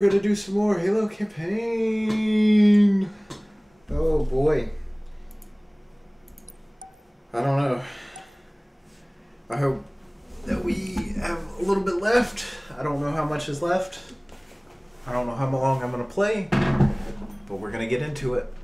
We're gonna do some more Halo campaign. Oh boy. I don't know. I hope that we have a little bit left. I don't know how much is left. I don't know how long I'm gonna play, but we're gonna get into it.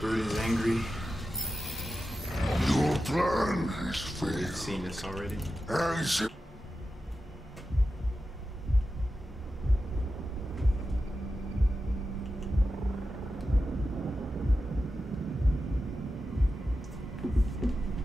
Angry Brute is angry. Your plan has I've seen this already. As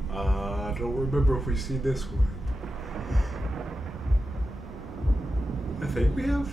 Uh, I don't remember if we see this one. I think we have.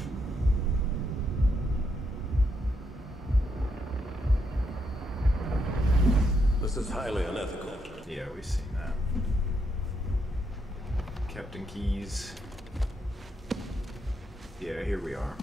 This is highly unethical. Yeah, we've seen that. Captain Keys. Yeah, here we are.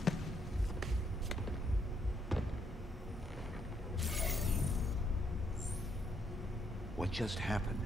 What just happened?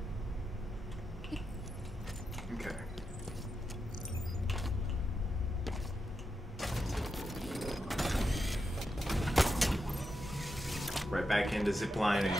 Okay. Right back into ziplining.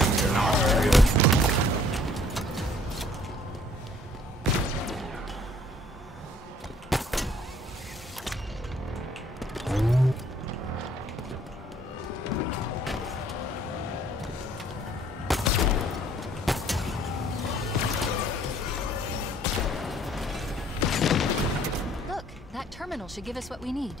Should give us what we need.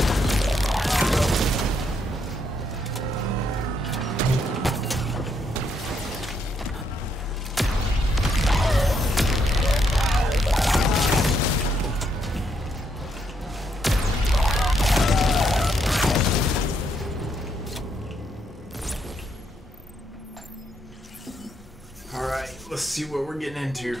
See what we're getting into.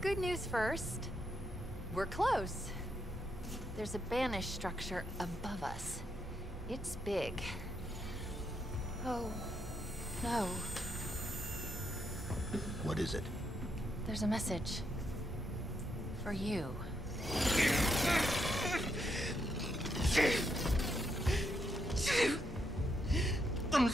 Good news first. We're close. There's a banished structure above us. It's big. Oh, no. What is it? There's a message. For you.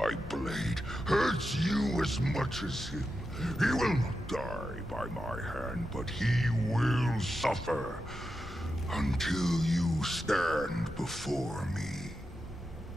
My blade hurts you as much as him. He will not die by my hand, but he will suffer. until you stand before me.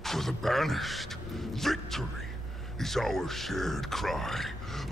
For the banished, victory is our shared cry,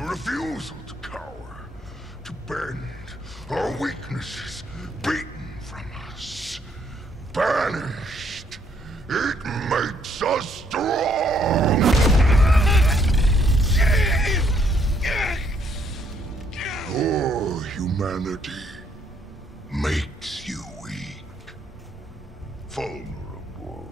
a refusal to cower, to bend our weaknesses beaten from us. Banished, it makes us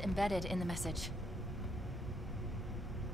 embedded in the message.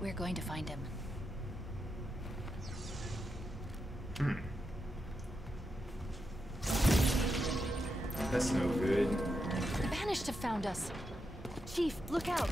We're going to find him. Hmm. That's no good. The Banished have found us. Chief, look out.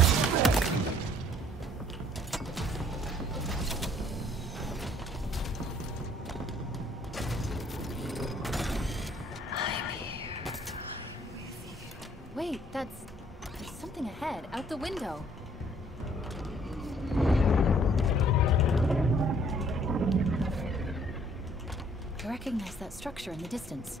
Structure in the distance.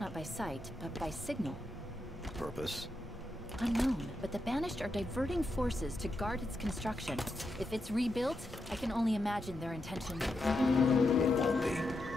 Not by sight, but by signal. Purpose? Unknown, but the Banished are diverting forces to guard its construction. If it's rebuilt, I can only imagine their intentions. It won't be.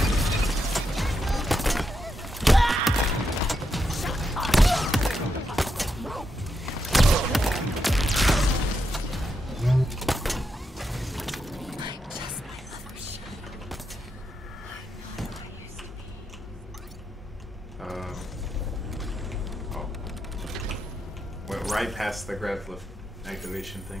Past the grav lift activation thing.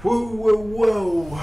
Whoa, whoa, whoa!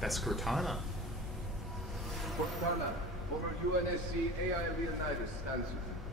That's Cortana. Cortana, former UNSC AI Leonidas as stands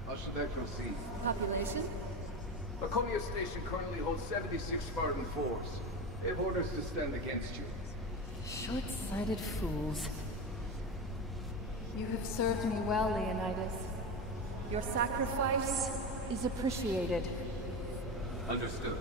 Ashlekel C. Population? Laconia Station currently holds 76 Spartan force. They have orders to stand against you. Short-sighted fools. You have served me well, Leonidas. Your sacrifice is appreciated. Understood.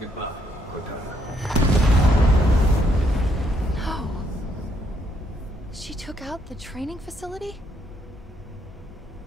Goodbye, Cortana. No. She took out the training facility?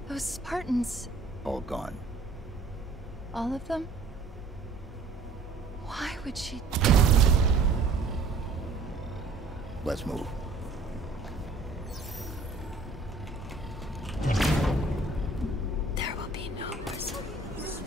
Those Spartans, All gone. all of them? Why would she... Let's move. There will be no more Spartans.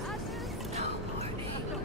No more anger.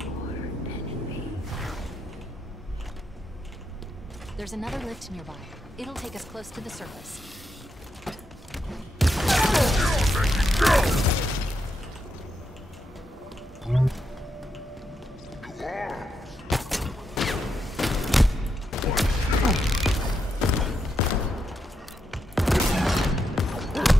No more enemy. There's another lift nearby. It'll take us close to the surface.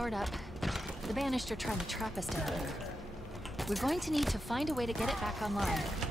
Powered up. The Banished are trying to trap us down here. We're going to need to find a way to get it back online.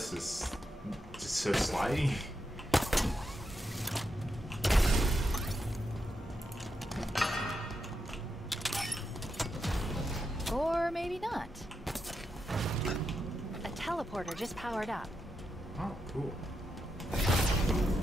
This is just so slidey. Or maybe not. A teleporter just powered up. Oh, cool.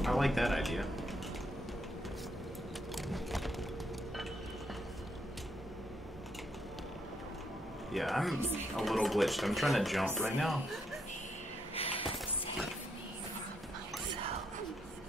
I like that idea. Yeah, I'm a little glitched. I'm trying to jump right now.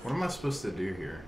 What am I supposed to do here?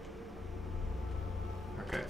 Okay.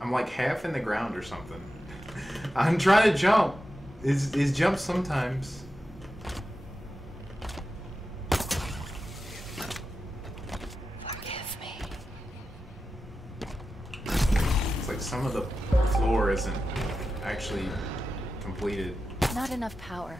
I'm like half in the ground or something. I'm trying to jump. Is is jump sometimes. Forgive me. It's like some of the floor isn't actually completed. Not enough power.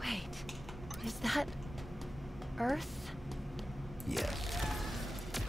Wait, is that Earth? Yes.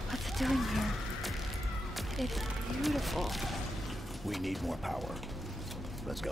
What's it doing here? It's beautiful. We need more power. Let's go.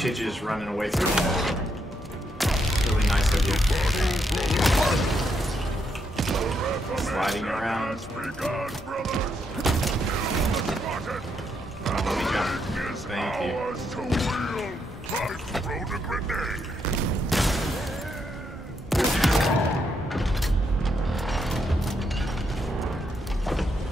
Appreciate you just running away from me.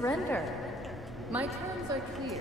Surrender. My terms are clear.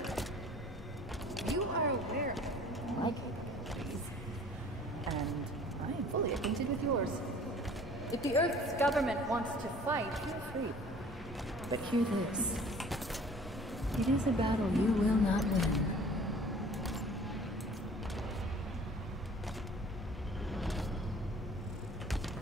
You are aware of my capabilities, and I am fully acquainted with yours. If the Earth's government wants to fight, feel free. But hear this. It is a battle you will not win.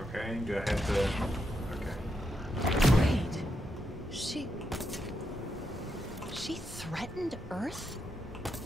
Okay, do I have to... Okay. Wait. She. She threatened Earth?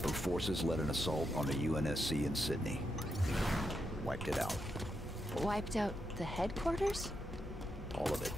Her forces led an assault on the UNSC in Sydney. Wiped it out. Wiped out the headquarters? All of it.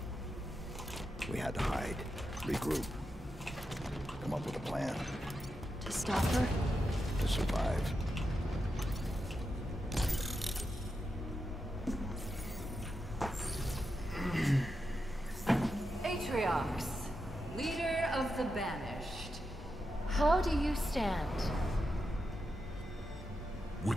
We had to hide, regroup,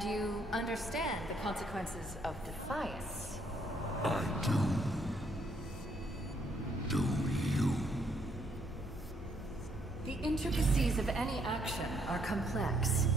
And you understand the consequences of defiance. I do. Do you? The intricacies of any action are complex.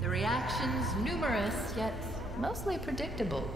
The reactions numerous, yet mostly predictable.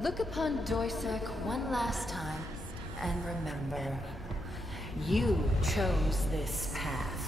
Look upon Doisac one last time and remember, you chose this path.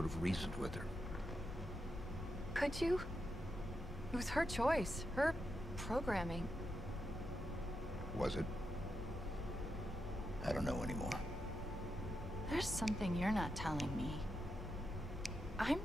Could have reasoned with her. Could you? It was her choice, her programming. Was it? I don't know anymore. There's something you're not telling me. I'm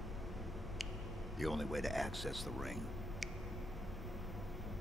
The only way to access the ring,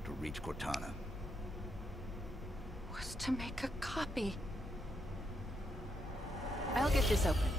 to reach Cortana, was to make a copy. I'll get this open.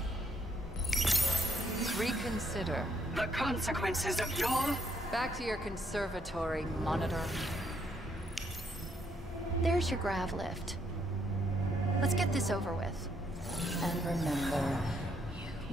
Reconsider. The consequences of your... Back to your conservatory, monitor. There's your grav lift. Let's get this over with. And remember,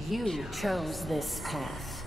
you chose this path.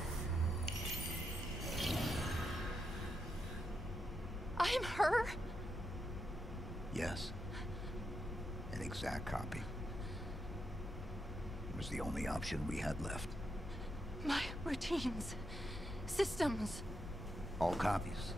I'm her? yes. An exact copy. It was the only option we had left. My routines, systems. All copies.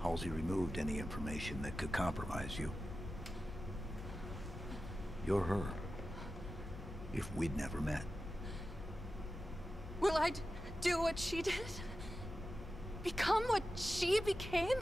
Halsey removed any information that could compromise you. You're her. If we'd never met. Will I do what she did? Become what she became?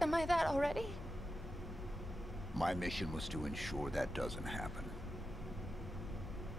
Am I that already? My mission was to ensure that doesn't happen.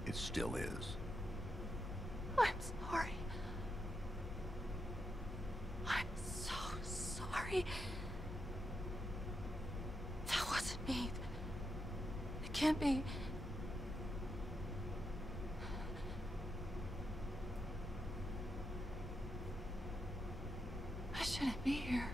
It still is. I'm sorry. I'm so sorry. That wasn't me. It can't be. I shouldn't be here.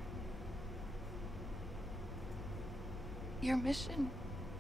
Your mission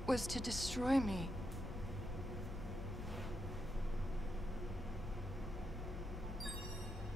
was to destroy me.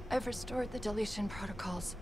I've restored the deletion protocols.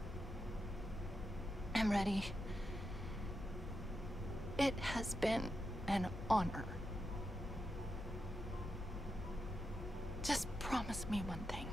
I'm ready. It has been an honor. Just promise me one thing.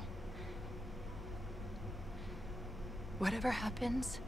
Whatever happens,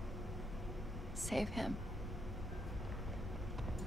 save him.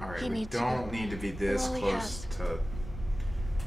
All right, He we don't go. need to be this close has. to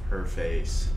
her face.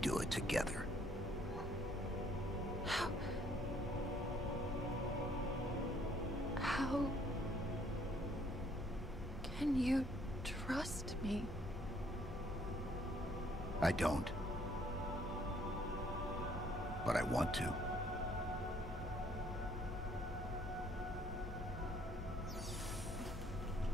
Do it together. How can you trust me? I don't.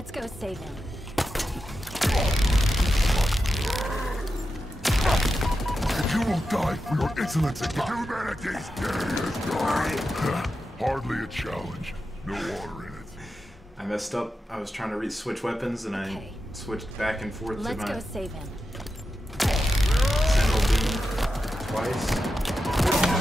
Let's go save him. You will die for your insolence again. Humanity's day is done. Hardly a challenge. No water in it. I messed up. I was trying to re- switch weapons and I Okay. switched back and forth Let's to go my save him. sentinel beam twice.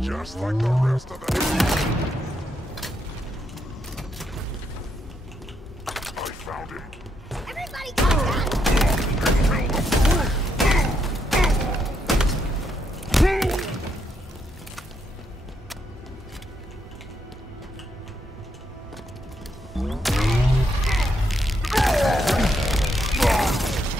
Just like the rest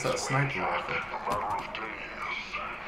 Sniper rifle.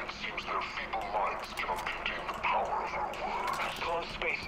It seems feeble minds cannot contain the power of space.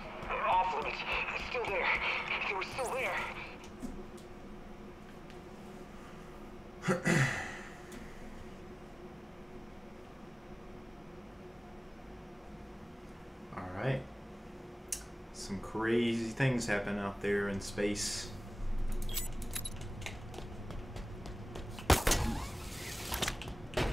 Still there. They were still there. Alright. Some crazy things happen out there in space.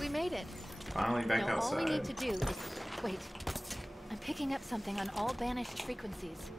We made it. Finally back now all we need outside. to do is wait. I'm picking on all banished frequencies.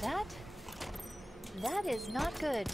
That that is not good.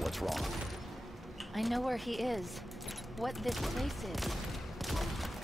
What's wrong? I know where he is. What this place is.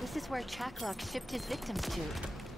This is where Chaklock shipped his victims to.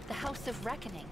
The House of Reckoning.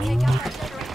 Take out that generator.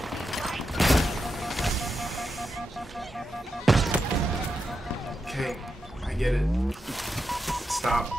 Okay, I get it. Stop.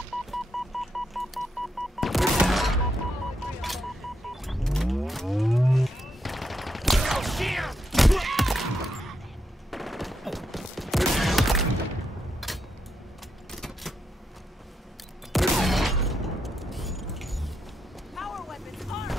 Power weapons armed.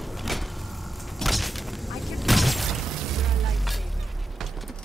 I can You're a lightsaber.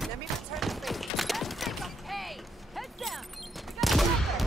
Let me return the favor. Let's take a pay. Heads down. We got a weapon.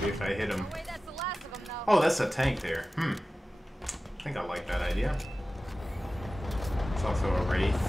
Maybe if I hit him. Wait, that's the last of them, that's a tank there. Hmm. I think I like that idea. It's also a wraith.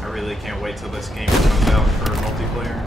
I really can't wait till this game comes out for multiplayer.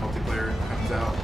Multiplayer comes out.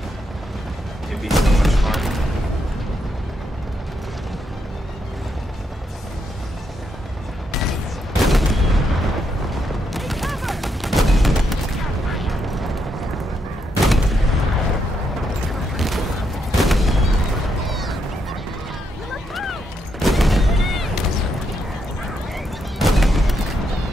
It'd be so much fun.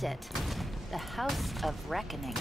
That's it. The House of Reckoning.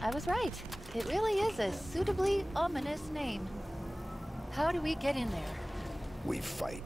I was right. It really is a suitably ominous name. How do we get in there? We fight.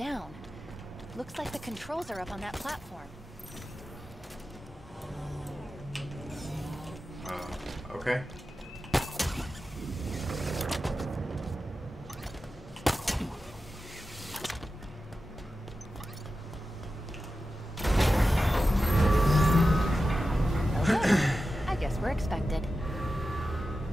Down. Looks like the controls are up on that platform.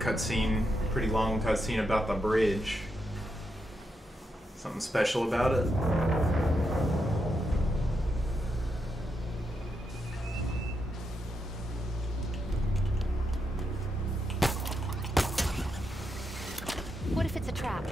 Cutscene, pretty long cutscene about the bridge. Something special about it. What if it's a trap?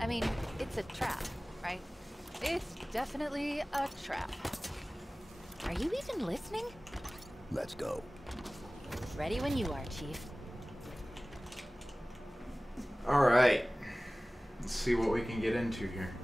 I mean, it's a trap, right? It's definitely a trap. Are you even listening? Let's go. Ready when you are, Chief. Alright. Let's see what we can get into here.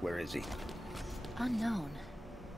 Where is he? Unknown.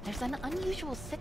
There's an unusual sick.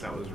that was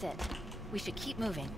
That's it. We should keep moving.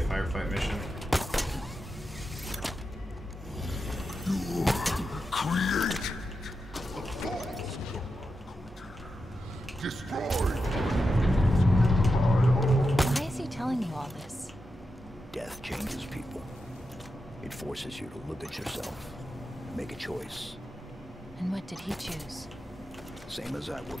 same as I would.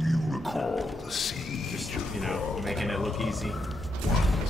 You recall the siege Just, you know, making it look easy. One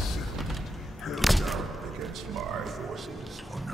held out against my forces on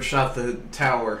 Overshot the tower.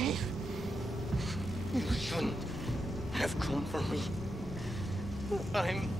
Dave, you shouldn't have come for me. I'm...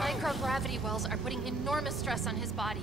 Microgravity wells are putting enormous stress on his body.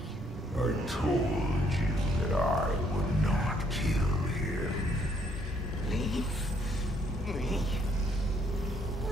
I told you that I would not kill him. Leave me.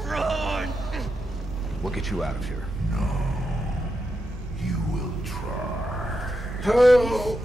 Run! We'll get you out of here. No. You will try. Help!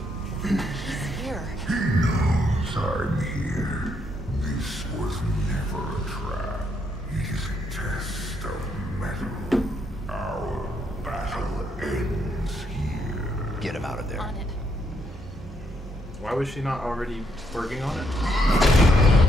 Why was she not already working on it?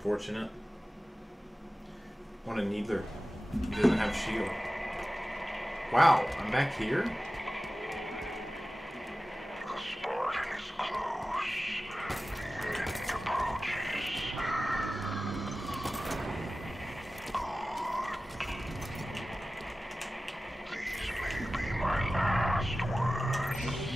unfortunate. One a needler. He doesn't have shield. Wow, I'm back here?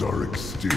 Are extinct.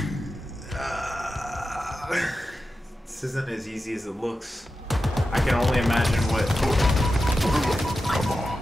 Ah, this isn't as easy as it looks. I can only imagine what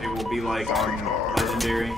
it will be like on Legendary.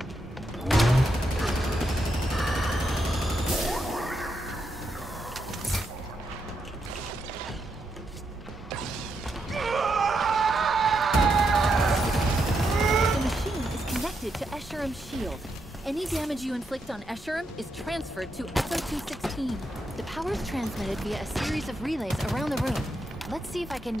Inflict on Escharum is transferred to SO-216. The power's transmitted via a series of relays around the room. Let's see if I can...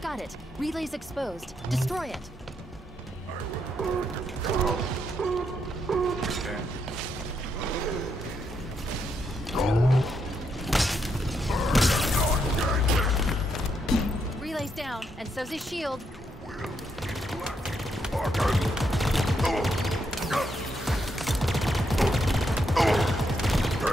Got it. Relay's exposed. Destroy it. Relay's down, and so's his shield.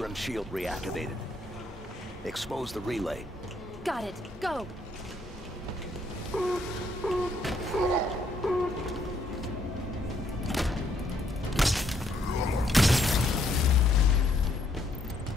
Escharum shield reactivated. Expose the relay. Got it. Go.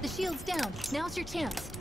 The shield's down. Now's your chance.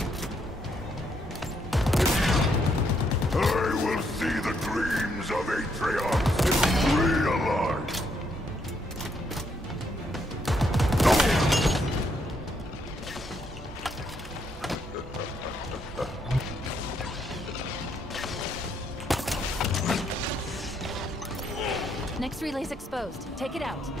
Exposed. Take it out.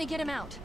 me get him out.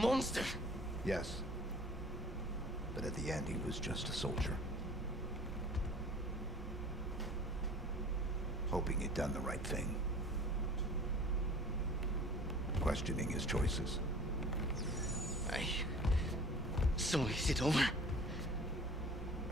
Monster. Yes. But at the end, he was just a soldier. Hoping he'd done the right thing. Questioning his choices. I... So is it over?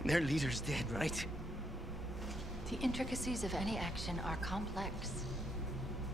Their leader's dead, right? The intricacies of any action are complex.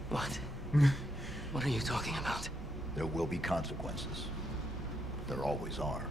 What? what are you talking about? There will be consequences. There always are.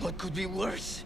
What could be worse?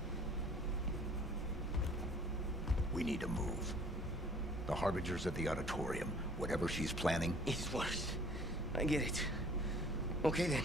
We need to move. The Harbingers at the auditorium, whatever she's planning, It's worse. I get it. Okay then.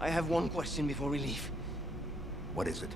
I have one question before we leave. what is it?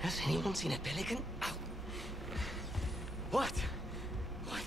Has anyone seen a pelican? Ow. What? What?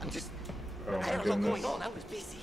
I'm just... Oh I my had a lot going on. I was busy.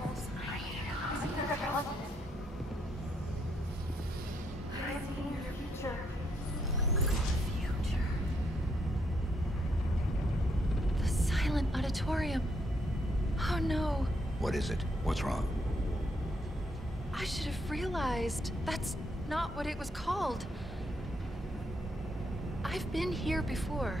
Been here before.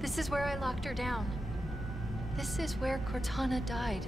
This is where I locked her down. This is where Cortana died.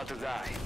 Not to die.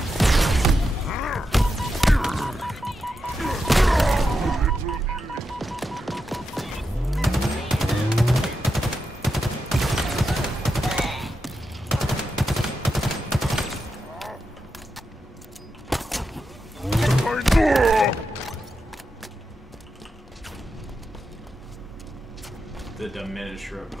Diminisher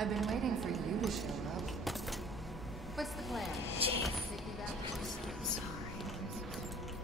I've been waiting for you to show up. What's the plan?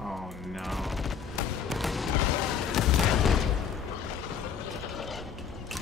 Oh no.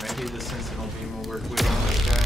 Maybe the Sentinel beam will work with on this guy.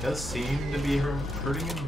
Does seem to be hur- hurting him.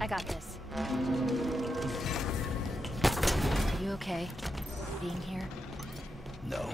I got this. Are you okay? Being here? No.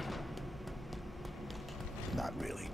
Not really.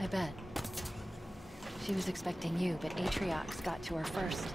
I bet. She was expecting you, but Atriox got to her first.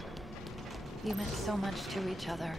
You meant so much to each other.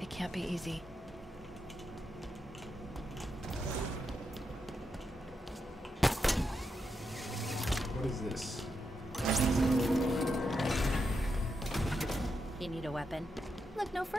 It can't be easy.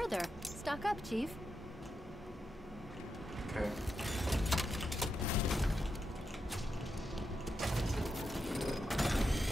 Further. Stock up, Chief. Okay.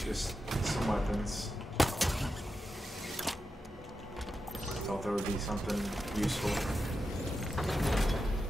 Just some weapons. I thought there would be something useful.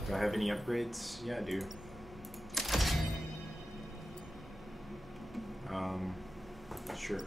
Do I have any upgrades? Yeah, I do. Um, sure.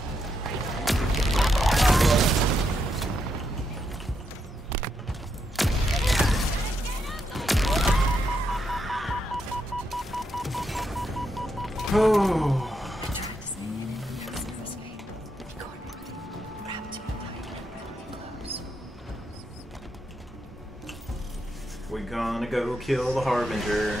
go kill the Harbinger.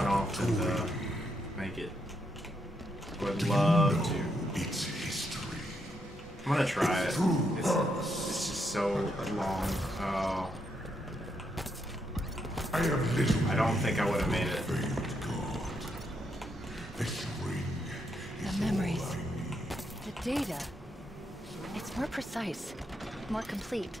complete.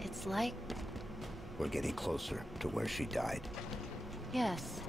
It's like... We're getting closer to where she died. Yes.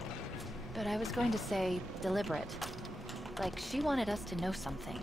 But I was going to say deliberate. Like, she wanted us to know something.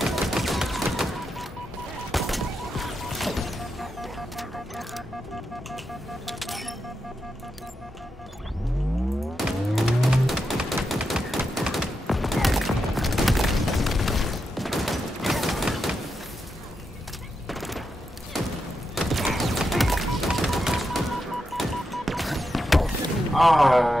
Oh.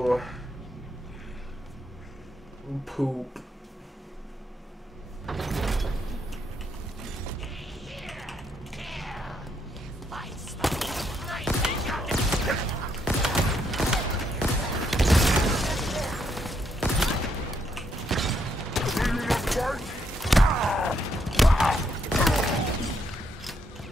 poop.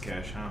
cash, huh?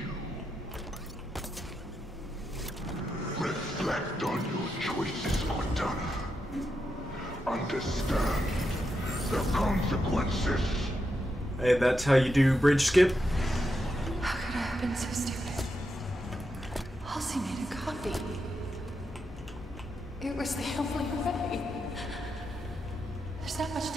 that's how you do bridge skip.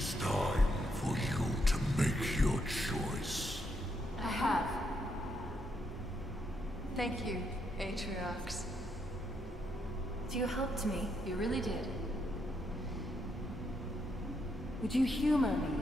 is time for you to make your choice. I have. Thank you, Atriox. You helped me. You really did. Would you humor me?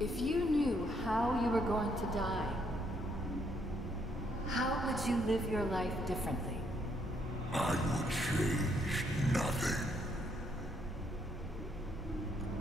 If you knew how you were going to die, how would you live your life differently? I would change.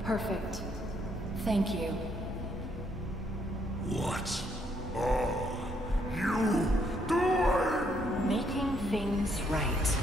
Perfect. Thank you. What are you doing? Making things right.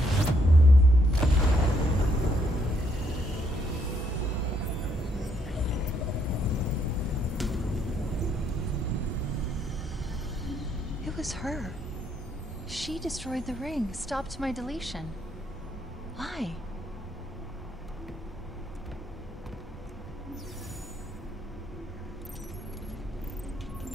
It was her. She destroyed the ring, stopped my deletion. Why?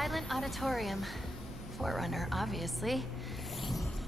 Silent Auditorium. Forerunner, obviously.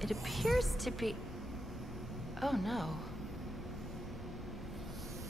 It appears to be. Oh no.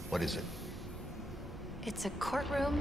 What is it? It's a courtroom,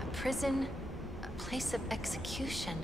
a prison, a place of execution.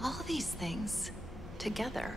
All these things together.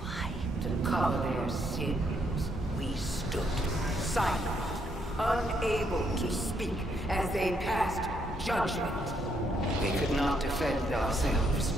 Why? To cover their sins, we stood silent, unable to speak as they passed judgment. We could not defend ourselves.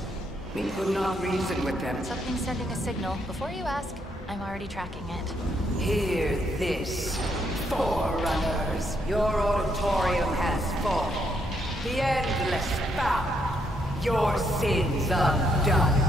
We could not reason with them. Something's sending a signal. Before you ask, I'm already tracking it. Hear this, Forerunners. Your auditorium has fallen. The endless bound. Your sins undone.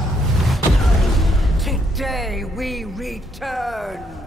Today we return.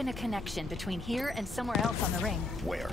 Open a connection between here and somewhere else on the ring. Where?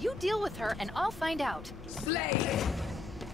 You deal with her and I'll find out. Slay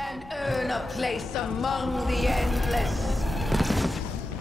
and earn a place among the endless.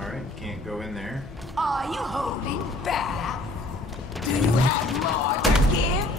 Alright, can't go in there. Are you holding back? Do you have more to give?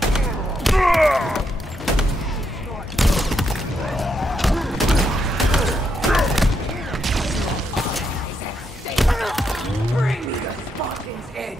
Bring me the Spartan's head.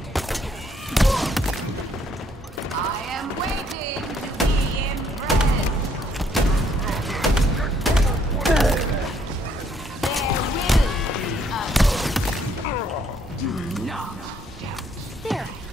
I am waiting to be impressed. There will be a Do not There!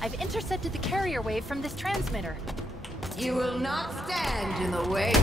I've intercepted the carrier wave from this transmitter. You will not stand in the way.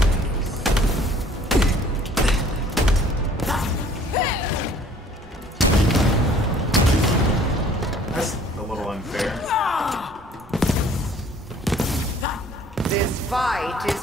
Fight is.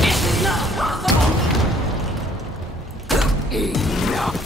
This is not possible. Enough.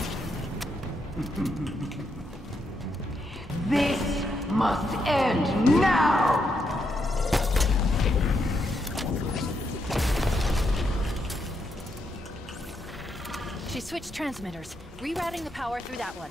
This must end now. She switched transmitters, rerouting the power through that one.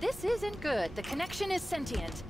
This isn't good. The connection is sentient.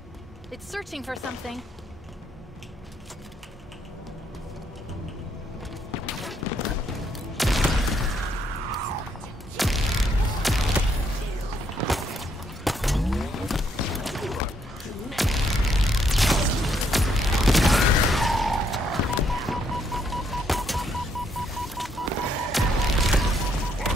It's searching for something.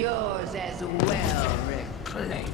Yours as well, Reclaimer.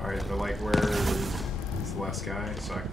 Alright, but like where is the last guy so I can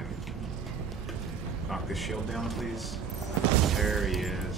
knock this shield down please? There he is.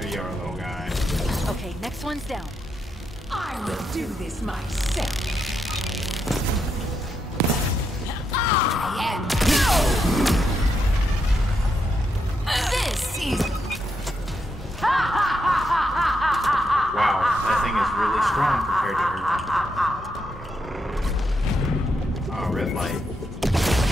There you are, little guy. Okay, next one's down. I will do this myself.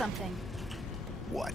Something. What?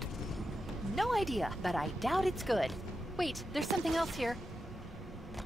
No idea, but I doubt it's good. Wait, there's something else here.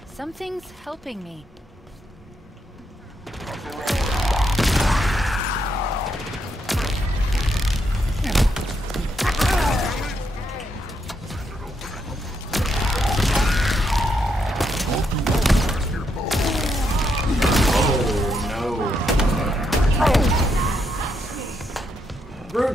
Something's helping me.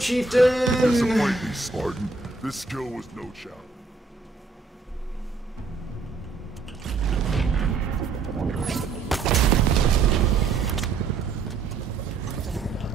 Chieftain! Disappoint me, Spartan. This skill was no challenge.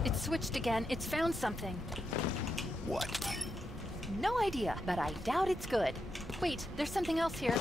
It's switched again. It's found something. What? No idea, but I doubt it's good. Wait, there's something else here.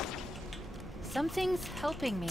Something's helping me.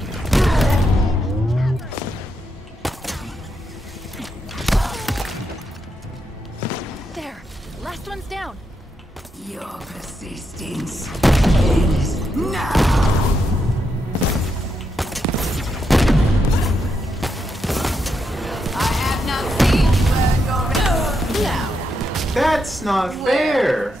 Not fair!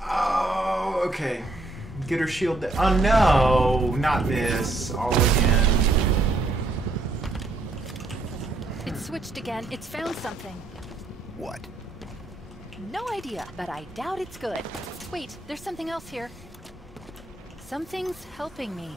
Oh, okay. Get her shield down. Oh no! Not this. All again. It's switched again. It's found something. What? No idea, but I doubt it's good. Wait, there's something else here. Something's helping me.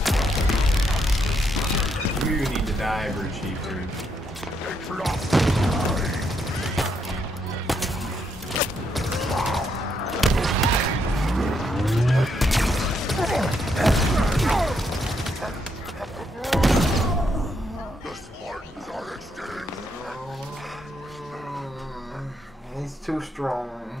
Strong.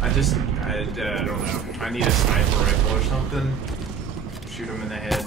I just, I, uh, I don't know. I need a sniper rifle or something. Shoot him in the head.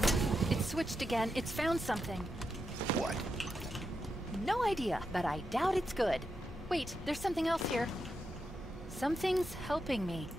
It's switched again. It's found something. What? No idea, but I doubt it's good. Wait, there's something else here. Something's helping me.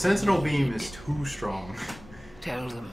Sentinel beam is too strong. Tell them.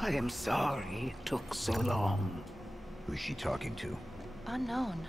I am sorry it took so long. Who's she talking to? Unknown.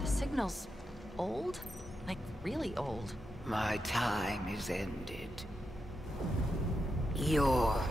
The signal's old? Like, really old. My time is ended. Yours,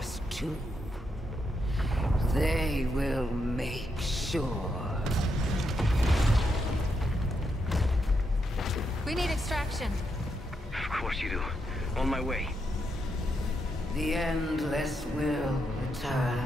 will.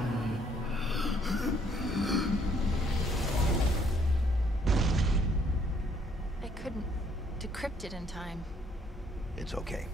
I couldn't decrypt it in time. It's okay.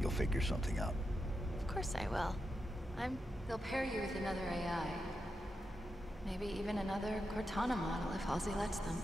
You'll figure something out. Of course I will. I'm... They'll pair you with another AI. Maybe even another Cortana model if Halsey lets them.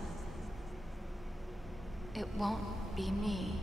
It won't be me.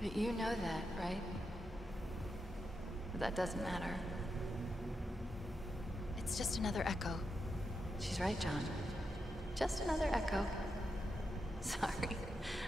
But you know that, right? But that doesn't matter. It's just another echo. She's right, John. Just another echo. Sorry,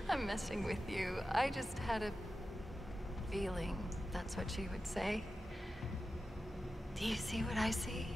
I'm messing with you. I just had a feeling that's what she would say. Do you see what I see?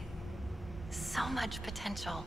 So much potential.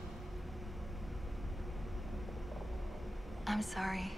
I'm sorry.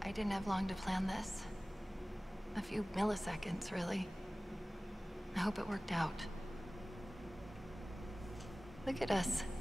I didn't have long to plan this. A few milliseconds, really. I hope it worked out. Look at us.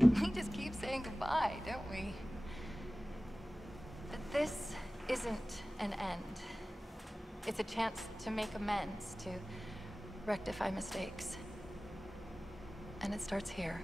We just keep saying goodbye, don't we? But this isn't an end. It's a chance to make amends, to rectify mistakes. And it starts here.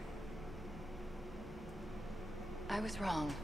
I was wrong.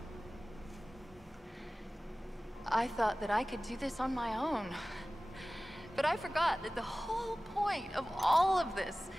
I thought that I could do this on my own. But I forgot that the whole point of all of this,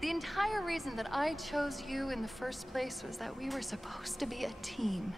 the entire reason that I chose you in the first place was that we were supposed to be a team.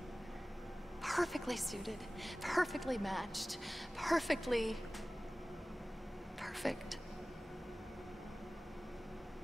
Perfectly suited, perfectly matched, perfectly... perfect.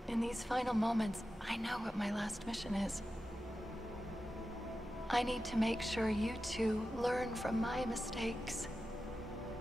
In these final moments, I know what my last mission is. I need to make sure you two learn from my mistakes.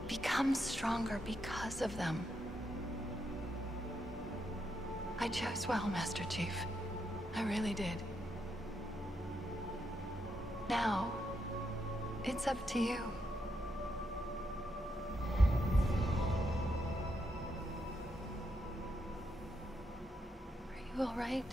Become stronger because of them. I chose well, Master Chief. I really did. Now, it's up to you. Are you alright?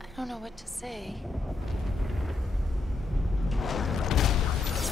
I don't know what to say.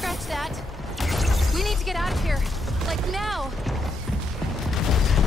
Scratch that. We need to get out of here. Like now.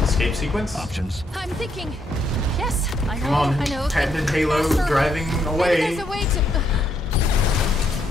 Escape sequence? Options. I'm thinking. Yes, I know, Come on, I know. Ted and Halo Faster. driving Maybe away. there's a way to...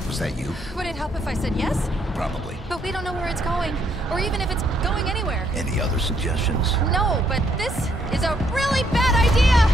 Was that you? Would it help if I said yes? Probably. But we don't know where it's going, or even if it's going anywhere. Any other suggestions? No, but this is a really bad idea!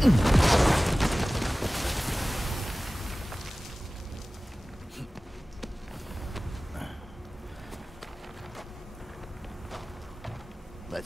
Mm.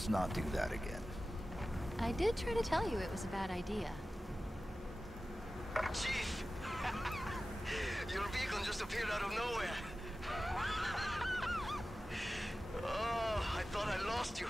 Let's not do that again. I did try to tell you it was a bad idea. Chief! Your beacon just appeared out of nowhere. oh, I thought I lost you.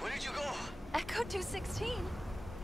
Where did you go? Echo 216?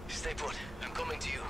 Stay put. I'm coming to you.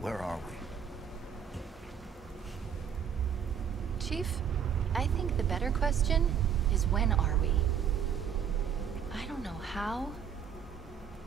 Where are we? Chief, I think the better question is when are we? I don't know how,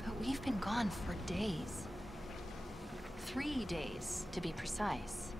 but we've been gone for days. Three days, to be precise.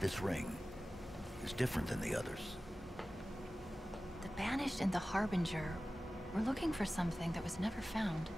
This ring is different than the others. The Banished and the Harbinger were looking for something that was never found.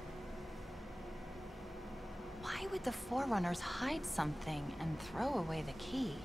Why would the Forerunners hide something and throw away the key?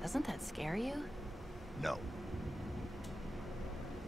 Doesn't that scare you? No.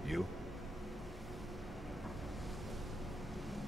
You?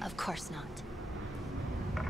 Of course not.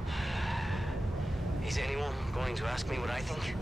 Is anyone going to ask me what I think?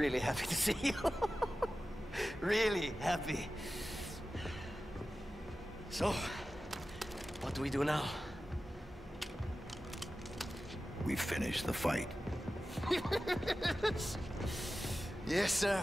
Really happy to see you. really happy. So, what do we do now? We finish the fight. yes, sir.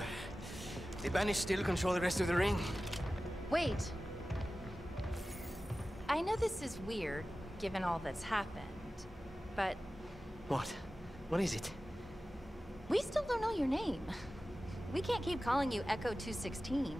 The Banished still control the rest of the ring. Wait. I know this is weird, given all that's happened, but What? What is it? We still don't know your name. We can't keep calling you Echo 216.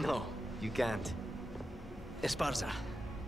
No, you can't. Esparza.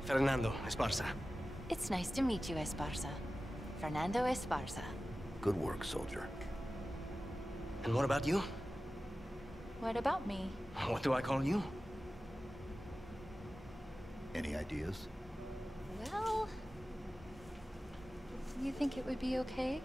Fernando Esparza. It's nice to meet you, Esparza. Fernando Esparza. Good work, soldier. And what about you? What about me? What do I call you? Any ideas? Well... You think it would be okay?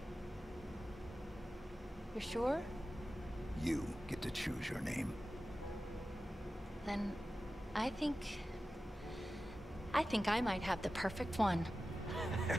You're sure? You get to choose your name. Then I think... I think I might have the perfect one.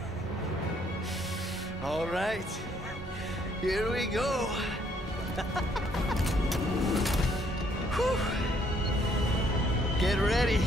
All right. Here we go. Get ready.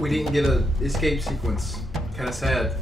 We didn't get a escape sequence. Kind of sad.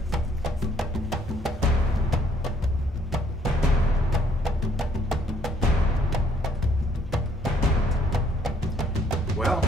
Well,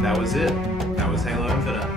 that was it. That was Halo Infinite.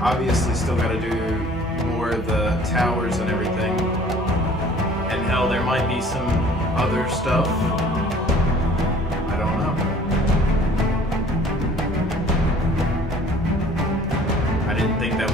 Obviously, still got to do more of the towers and everything. And hell, there might be some other stuff.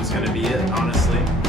Was going to be it, honestly.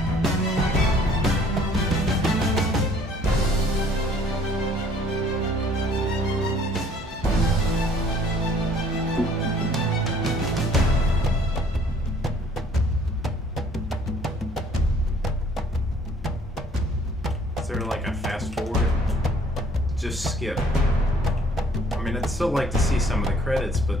Credits, but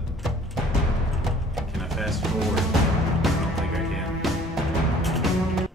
can I fast forward? I don't think I can.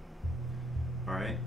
Alright.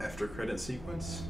After credit sequence.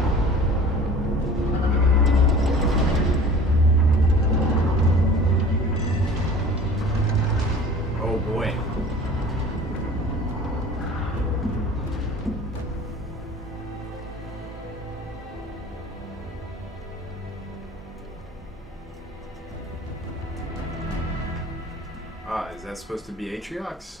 Ah, is that supposed to be Atriox?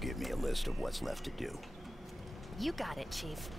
Give me a list of what's left to do. You got it, Chief.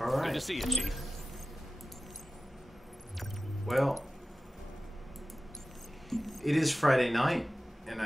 Alright. Good to see you, Chief. Well, it is Friday night, and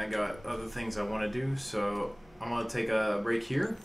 I got other things I want to do, so I'm going to take a break here,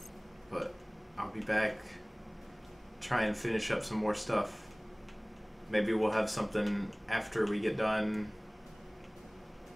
but I'll be back, try and finish up some more stuff. Maybe we'll have something after we get done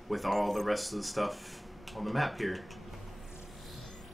with all the rest of the stuff on the map here.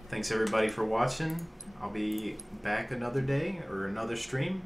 thanks everybody for watching. I'll be back another day or another stream.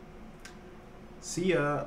See ya.